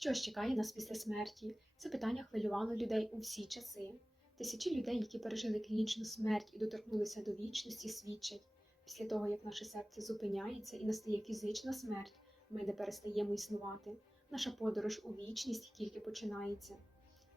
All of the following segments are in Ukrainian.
Що ж чекає нас після смерті? Це питання хвилювало людей у всі часи. Тисячі людей, які пережили клінічну смерть і доторкнулися до вічності, свідчать. Після того, як наше серце зупиняється і настає фізична смерть, ми не перестаємо існувати. Наша подорож у вічність тільки починається.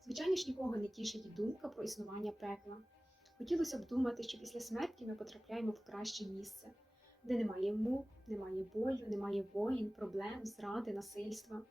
Звичайно ж, нікого не тішить думка про існування пекла. Хотілося б думати, що після смерті ми потрапляємо в краще місце, де немає мук, немає болю, немає воїн, проблем, зради, насильства.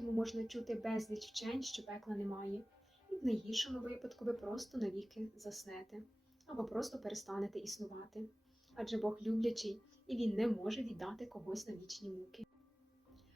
Тому можна чути безліч вчень, що пекла немає, і в найгіршому випадку ви просто навіки заснете або просто перестанете існувати. Адже Бог люблячий, і Він не може віддати когось на вічні муки.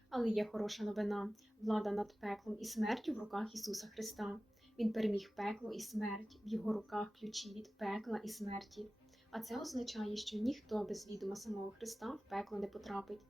Але є хороша новина влада над пеклом і смертю в руках Ісуса Христа. Він переміг пекло і смерть, в його руках ключі від пекла і смерті. А це означає, що ніхто без відома самого Христа в пекло не потрапить.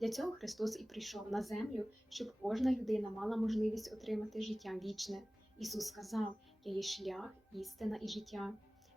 Для цього Христос і прийшов на землю, щоб кожна людина мала можливість отримати життя вічне. Ісус сказав: Я є шлях, істина і життя.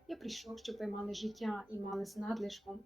Я прийшов, щоб ви мали життя і мали з надлишком,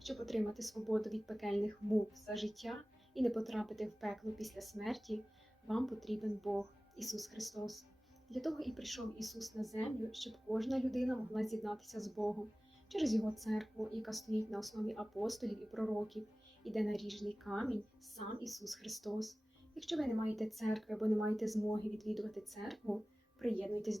щоб отримати свободу від пекельних мук за життя і не потрапити в пекло після смерті. Вам потрібен Бог, Ісус Христос. Для того і прийшов Ісус на землю, щоб кожна людина могла з'єднатися з Богом через Його церкву, яка стоїть на основі апостолів і пророків, іде наріжний камінь, сам Ісус Христос. Якщо ви не маєте церкви або не маєте змоги відвідувати церкву, приєднуйтесь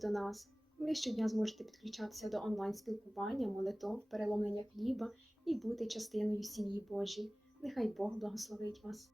до нас. Ви щодня зможете підключатися до онлайн-спілкування, молитов, переломлення хліба і бути частиною сім'ї Божій. Нехай Бог благословить вас.